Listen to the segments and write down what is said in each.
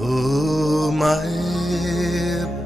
Oh, my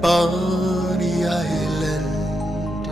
Bonnie island,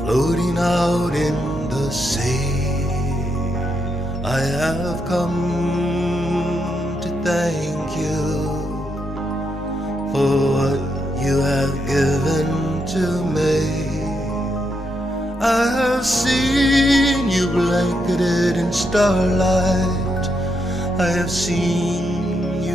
floating out in the sea. I have come to thank you for what you have given to me. I have seen you blanketed in starlight. I have seen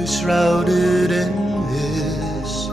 shrouded in mist.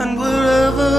And wherever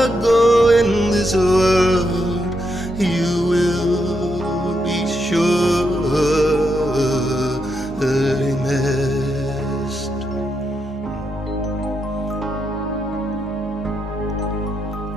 I go in this world, you will be surely missed.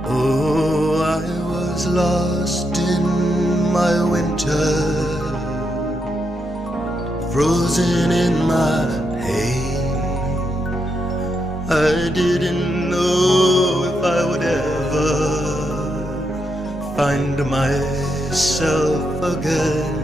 Oh, I was lost in my winter, frozen in my pain. I didn't know if I would ever find myself again.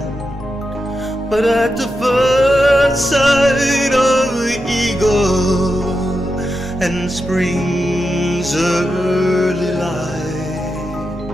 But at the first sight of the eagle and spring's early light,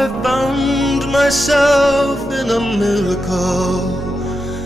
I found myself in a miracle.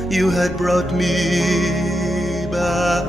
You had brought me back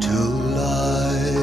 to life.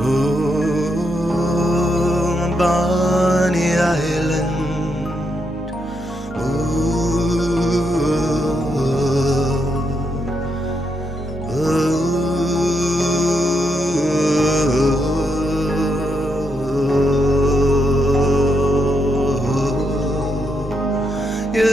Oh, Bonnie Island.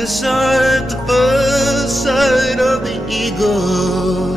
Yes, the first sight of the eagle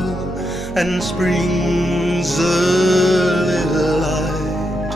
and spring's early light,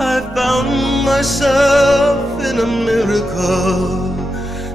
I found myself in a miracle.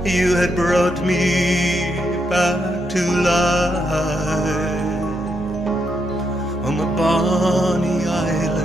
You had brought me back to life on the Bonnie Island.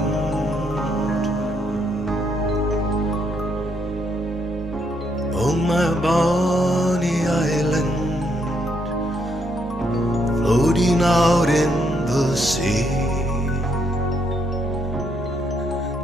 Out in the sea.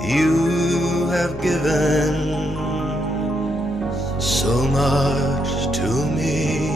You have given so much to me.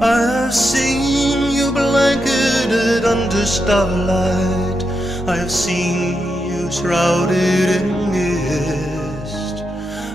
I have seen you blanketed under starlight. I have seen you shrouded in mist.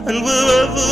And wherever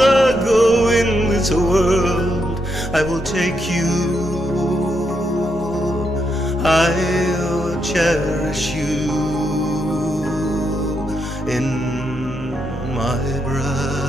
I go in this world, I will take you. I will cherish you in my breath.